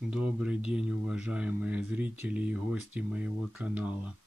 Добрый день, уважаемые зрители и гости моего канала.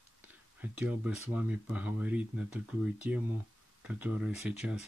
Хотел бы с вами поговорить на такую тему, которая сейчас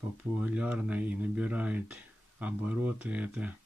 популярна и набирает обороты. Это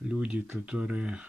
люди, которые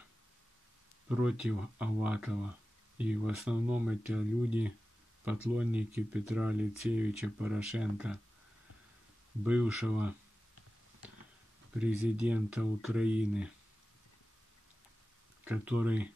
против Аватова. И в основном это люди, поклонники Петра Алексеевича Порошенко, бывшего президента Украины, который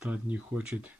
так не хочет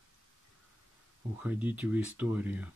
уходить в историю.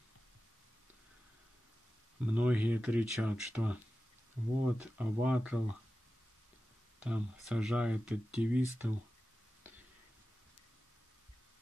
Многие кричат, что вот Аваков там сажает активистов,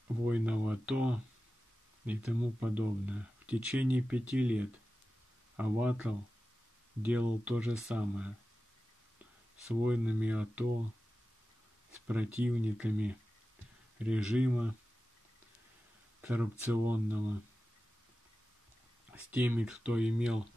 воинов АТО и тому подобное. В течение пяти лет Аваков делал то же самое – с воинами АТО, с противниками режима коррупционного, с теми, кто имел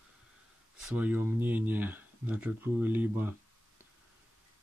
свое мнение на какую-либо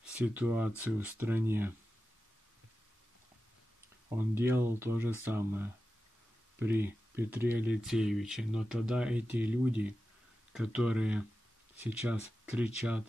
ситуацию в стране. Он делал то же самое при Петре Алексеевиче, но тогда эти люди, которые сейчас кричат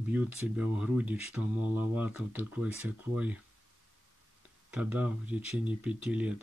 бьют себя в груди, что маловато такой сякой. Тогда в течение пяти лет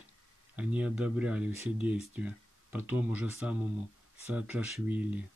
они одобряли все действия, потом уже самому Саакашвили,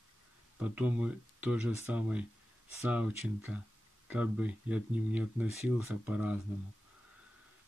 потом и то же самое Савченко, как бы я к ним не относился по-разному,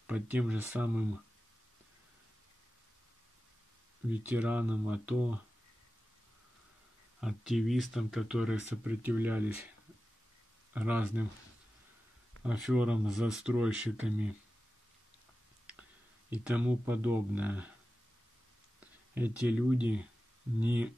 под тем же самым ветеранам АТО, активистам, которые сопротивлялись разным аферам с застройщиками и тому подобное. Эти люди не,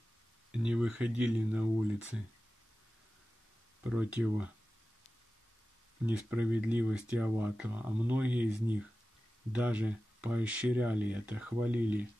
не выходили на улицы против несправедливости Авакова, а многие из них даже поощряли это, хвалили.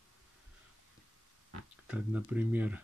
Как, например,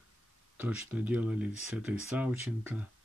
то, что делали с этой Савченко –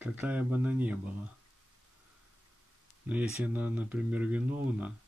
какая бы она ни была. Но если она, например, виновна,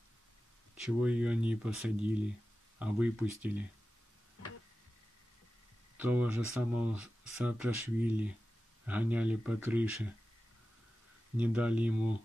чего ее не посадили, а выпустили? Того же самого Саакашвили гоняли по крыше, не дали ему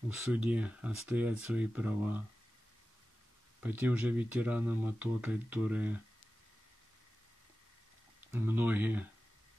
в суде отстоять свои права. По тем же ветеранам АТО, которые многие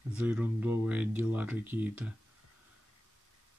за ерундовые дела какие-то.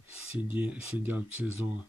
Сиди, сидят в СИЗО.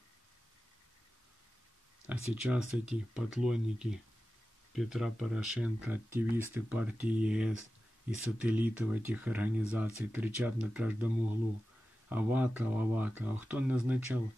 А сейчас эти поклонники Петра Порошенко, активисты партии ЕС и сателлитов этих организаций кричат на каждом углу Аватов, Аватов. А кто назначал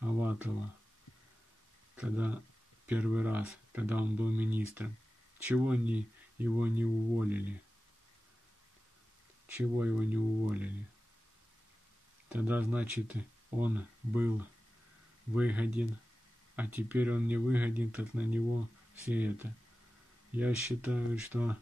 Аватова, когда первый раз, когда он был министром? Чего они его не уволили? Чего его не уволили. Тогда, значит, он был выгоден, а теперь он не выгоден, так на него все это. Я считаю, что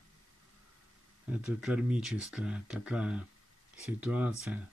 это кармическая такая ситуация,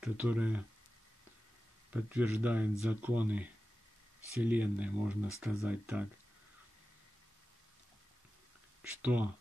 которая подтверждает законы Вселенной, можно сказать так, что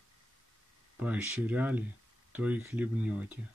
поощряли то и хлебнете.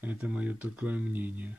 Это мое такое мнение.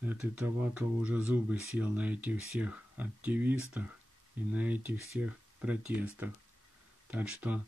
Этот Таваков уже зубы сел на этих всех активистах и на этих всех протестах. Так что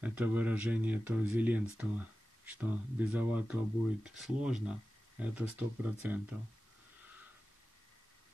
это выражение этого Зеленского, что без Авакова будет сложно, это сто процентов.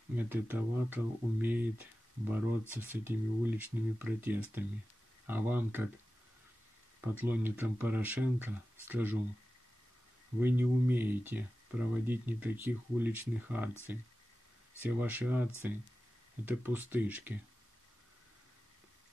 Этот Аваков умеет бороться с этими уличными протестами. А вам, как поклонникам Порошенко скажу, вы не умеете проводить никаких уличных акций. Все ваши акции – это пустышки,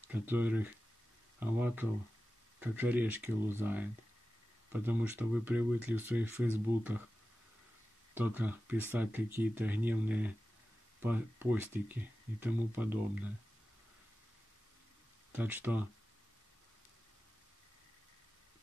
которых Аваков как орешки лузает, потому что вы привыкли в своих фейсбуках только писать какие-то гневные постики и тому подобное. Так что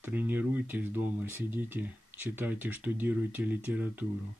Тренируйтесь дома, сидите, читайте, штудируйте литературу.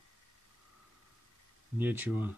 Нечего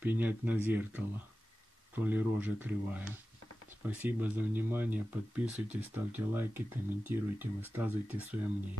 пенять на зеркало, то ли рожа кривая. Спасибо за внимание. Подписывайтесь, ставьте лайки, комментируйте, высказывайте свое мнение.